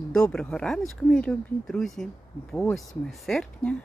Доброго раночку, мої любі друзі. 8 серпня.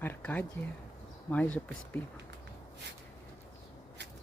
Аркадія майже поспів.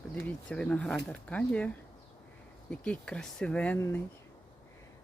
Подивіться виноград Аркадія, який красивенний.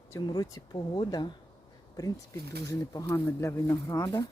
В цьому році погода, в принципі, дуже непогана для винограда.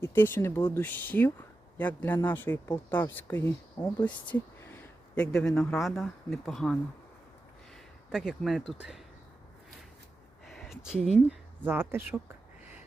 І те, що не було дощів, як для нашої Полтавської області, як для винограда, непогано. Так як в мене тут тінь, затишок.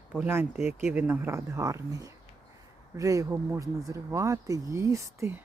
Погляньте, який виноград гарний. Вже його можна зривати, їсти.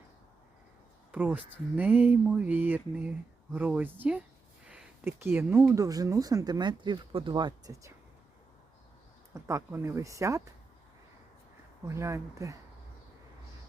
Просто неймовірні грозді. Такі, ну, в довжину сантиметрів по 20. Отак вони висять. Погляньте.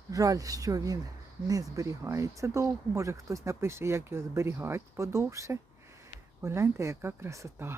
Жаль, що він не зберігається довго. Може хтось напише, як його зберігати подовше. Погляньте, яка красота.